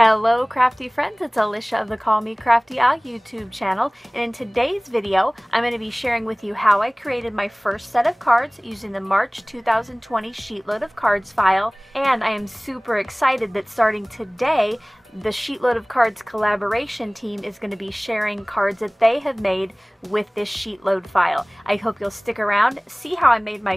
Hello crafty friends, it's Alicia of the Call Me Crafty Al YouTube channel and in today's video I'm going to be sharing with you how I created my first set of cards using the March 2020 Sheetload of Cards file and I am super excited that starting today the Sheetload of Cards collaboration team is going to be sharing cards that they have made with this Sheetload file. I hope you'll stick around, see how I made my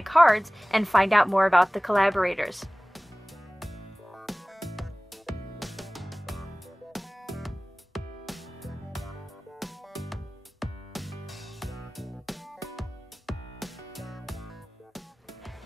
cards, and find out more about the collaborators.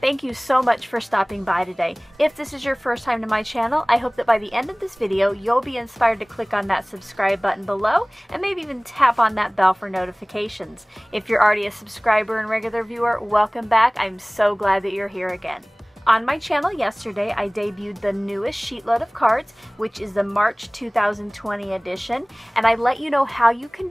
Thank you so much for stopping by today. If this is your first time to my channel, I hope that by the end of this video, you'll be inspired to click on that subscribe button below and maybe even tap on that bell for notifications. If you're already a subscriber and regular viewer, welcome back. I'm so glad that you're here again. On my channel yesterday, I debuted the newest sheetload of cards, which is the March 2020 edition, and I let you know how you can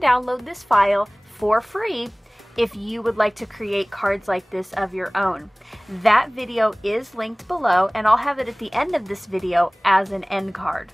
download this file for free if you would like to create cards like this of your own. That video is linked below and I'll have it at the end of this video as an end card.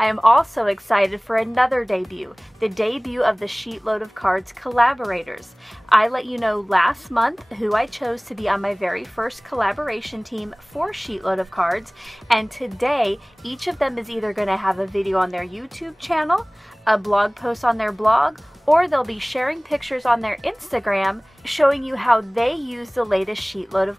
I am also excited for another debut, the debut of the Sheetload of Cards collaborators. I let you know last month who I chose to be on my very first collaboration team for Sheetload of Cards, and today each of them is either going to have a video on their YouTube channel, a blog post on their blog, or they'll be sharing pictures on their Instagram showing you how they use the latest sheetload of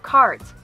cards.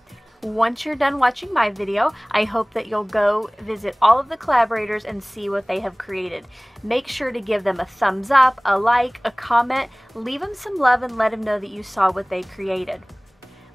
Once you're done watching my video, I hope that you'll go visit all of the collaborators and see what they have created. Make sure to give them a thumbs up, a like, a comment, leave them some love and let them know that you saw what they created.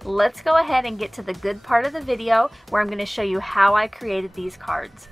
Let's go ahead and get to the good part of the video where I'm going to show you how I created these cards.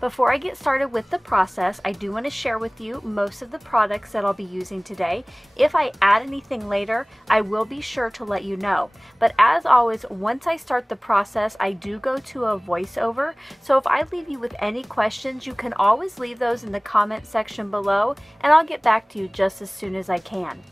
Before I get started with the process, I do want to share with you most of the products that I'll be using today. If I add anything later, I will be sure to let you know. But as always, once I start the process, I do go to a voiceover. So if I leave you with any questions, you can always leave those in the comment section below and I'll get back to you just as soon as I can.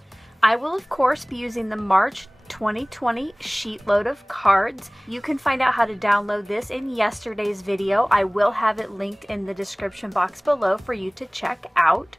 I will of course be using the March 2020 sheet load of cards. You can find out how to download this in yesterday's video. I will have it linked in the description box below for you to check out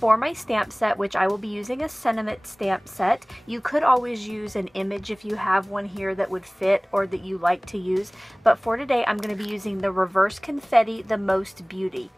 for my stamp set, which I will be using a sentiment stamp set. You could always use an image if you have one here that would fit or that you like to use. But for today, I'm going to be using the Reverse Confetti The Most Beauty.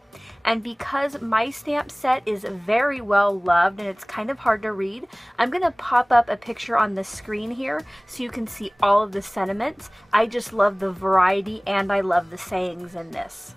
And because my stamp set is very well loved and it's kind of hard to read, I'm going to pop up a picture on the screen here so you can see all of the sentiments. I just love the variety and I love the sayings in this.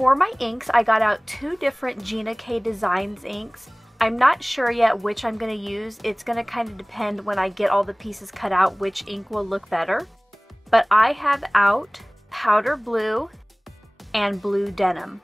For my inks, I got out two different Gina K Designs inks. I'm not sure yet which I'm going to use. It's going to kind of depend when I get all the pieces cut out which ink will look better. But I have out powder blue and blue denim.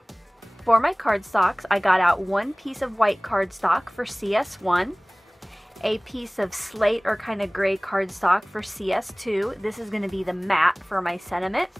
For my cardstocks, I got out one piece of white cardstock for CS1, a piece of slate or kind of gray cardstock for CS2. This is going to be the matte for my sentiment.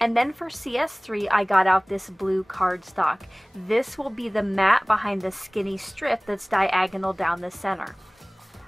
And then for CS3, I got out this blue cardstock. This will be the matte behind the skinny strip that's diagonal down the center.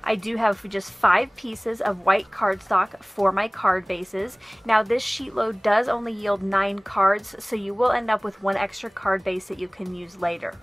I do have just five pieces of white cardstock for my card bases. Now this sheet load does only yield nine cards, so you will end up with one extra card base that you can use later.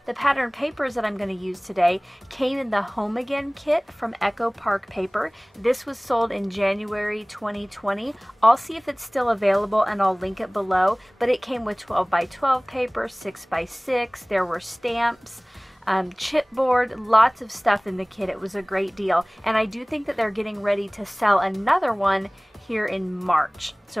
The pattern papers that I'm going to use today came in the Home Again kit from Echo Park Paper. This was sold in January 2020. I'll see if it's still available and I'll link it below, but it came with 12 by 12 paper, 6 by 6 there were stamps, um, chipboard, lots of stuff in the kit. It was a great deal. And I do think that they're getting ready to sell another one here in March. So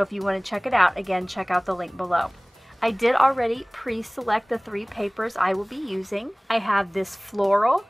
if you want to check it out, again, check out the link below. I did already pre-select the three papers I will be using. I have this floral,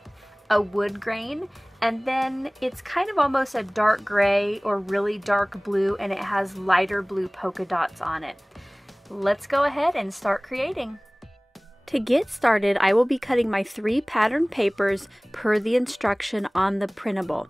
a wood grain, and then it's kind of almost a dark gray or really dark blue and it has lighter blue polka dots on it. Let's go ahead and start creating. To get started, I will be cutting my three pattern papers per the instruction on the printable.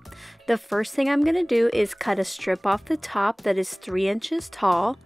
The first thing I'm going to do is cut a strip off the top that is 3 inches tall.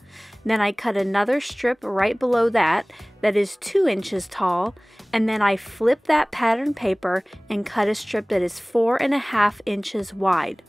Then I cut another strip right below that that is 2 inches tall. And then I flip that pattern paper and cut a strip that is 4.5 inches wide.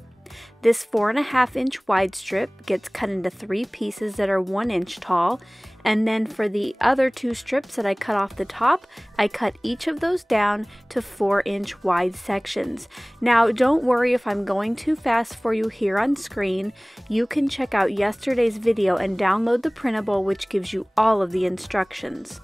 This four and a half inch wide strip gets cut into three pieces that are one inch tall. And then for the other two strips that I cut off the top, I cut each of those down to four inch wide sections. Now don't worry if I'm going too fast for you here on screen. You can check out yesterday's video and download the printable which gives you all of the instructions.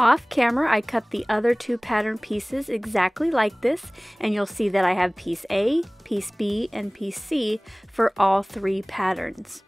Off camera, I cut the other two pattern pieces exactly like this, and you'll see that I have piece A, piece B, and piece C for all three patterns.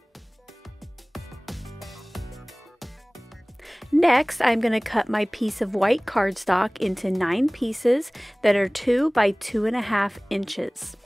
Next, I'm going to cut my piece of white cardstock into nine pieces that are two by two and a half inches.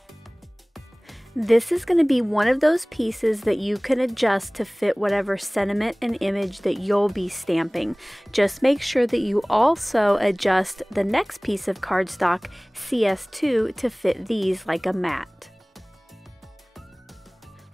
This is going to be one of those pieces that you can adjust to fit whatever sentiment and image that you'll be stamping. Just make sure that you also adjust the next piece of cardstock, CS2, to fit these like a mat.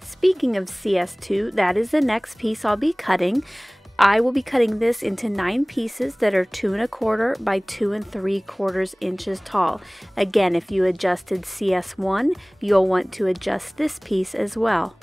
Speaking of CS2, that is the next piece I'll be cutting. I will be cutting this into nine pieces that are two and a quarter by two and three quarters inches tall. Again, if you adjusted CS1, you'll want to adjust this piece as well.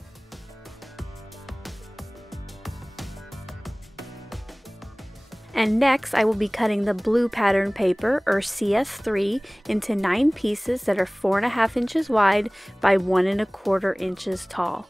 And next I will be cutting the blue pattern paper or CS3 into nine pieces that are four and a half inches wide by one and a quarter inches tall.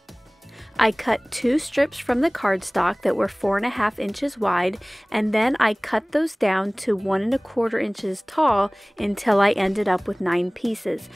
I cut two strips from the cardstock that were four and a half inches wide and then I cut those down to one and a quarter inches tall until I ended up with nine pieces.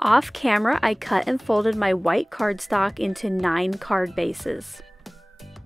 Off camera, I cut and folded my white cardstock into nine card bases.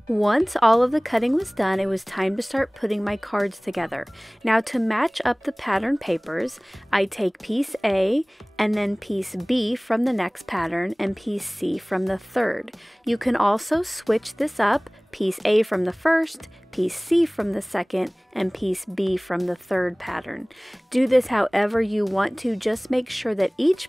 Once all of the cutting was done, it was time to start putting my cards together. Now to match up the pattern papers, I take piece A and then piece B from the next pattern and piece C from the third. You can also switch this up, piece A from the first, piece C from the second, and piece B from the third pattern. Do this however you want to, just make sure that each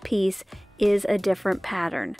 piece is a different pattern.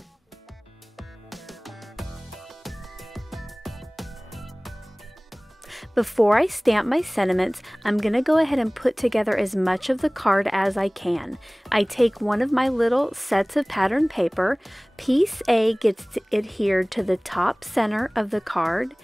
Before I stamp my sentiments, I'm going to go ahead and put together as much of the card as I can. I take one of my little sets of pattern paper. Piece A gets adhered to the top center of the card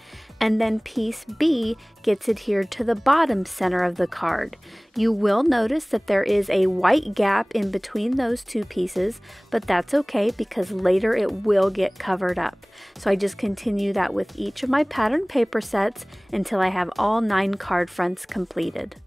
and then piece B gets adhered to the bottom center of the card. You will notice that there is a white gap in between those two pieces, but that's okay because later it will get covered up. So I just continue that with each of my pattern paper sets until I have all nine card fronts completed.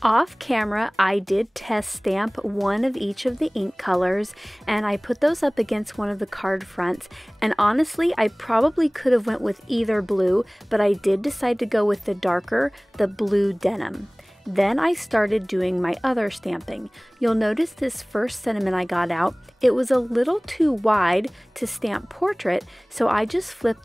Off camera, I did test stamp one of each of the ink colors and I put those up against one of the card fronts and honestly I probably could have went with either blue but I did decide to go with the darker, the blue denim. Then I started doing my other stamping. You'll notice this first sentiment I got out, it was a little too wide to stamp portrait, so I just flipped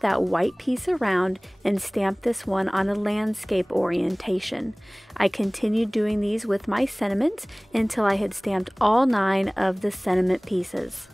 that white piece around and stamped this one on a landscape orientation. I continued doing these with my sentiments until I had stamped all nine of the sentiment pieces.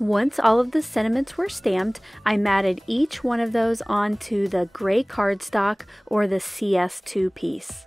Once all of the sentiments were stamped, I matted each one of those onto the gray cardstock or the CS2 piece.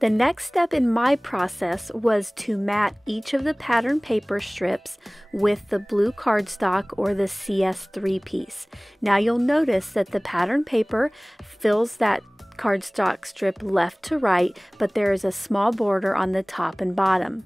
The next step in my process was to mat each of the pattern paper strips with the blue cardstock or the CS3 piece. Now you'll notice that the pattern paper fills that cardstock strip left to right, but there is a small border on the top and bottom.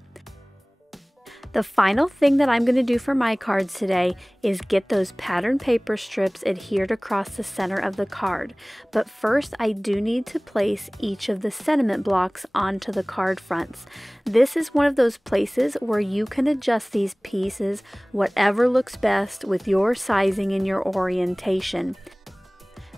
The final thing that I'm going to do for my cards today is get those pattern paper strips adhered across the center of the card. But first I do need to place each of the sentiment blocks onto the card fronts. This is one of those places where you can adjust these pieces whatever looks best with your sizing and your orientation.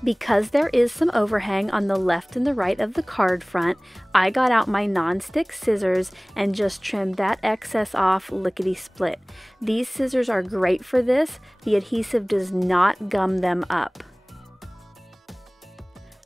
Because there is some overhang on the left and the right of the card front, I got out my non-stick scissors and just trimmed that excess off lickety-split. These scissors are great for this. The adhesive does not gum them up.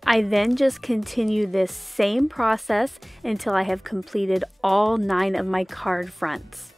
I then just continue this same process until I have completed all nine of my card fronts.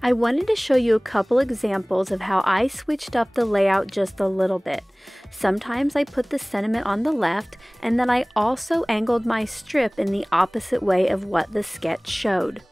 I wanted to show you a couple examples of how I switched up the layout just a little bit. Sometimes I put the sentiment on the left and then I also angled my strip in the opposite way of what the sketch showed.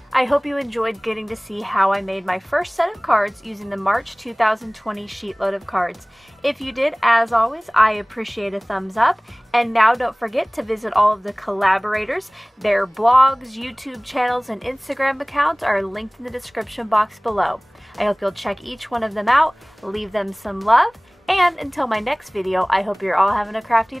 I hope you enjoyed getting to see how I made my first set of cards using the March 2020 sheetload of cards. If you did, as always, I appreciate a thumbs up. And now don't forget to visit all of the collaborators. Their blogs, YouTube channels, and Instagram accounts are linked in the description box below. I hope you'll check each one of them out, leave them some love, and until my next video, I hope you're all having a crafty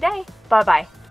day. Bye-bye.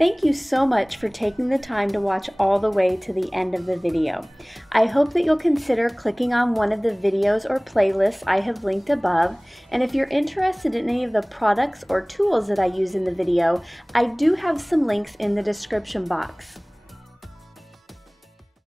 Thank you so much for taking the time to watch all the way to the end of the video. I hope that you'll consider clicking on one of the videos or playlists I have linked above, and if you're interested in any of the products or tools that I use in the video, I do have some links in the description box.